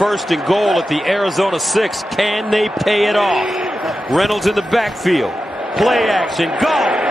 first and goal at the Arizona 6. Can they pay it off? Reynolds in the backfield. Play action. Goal.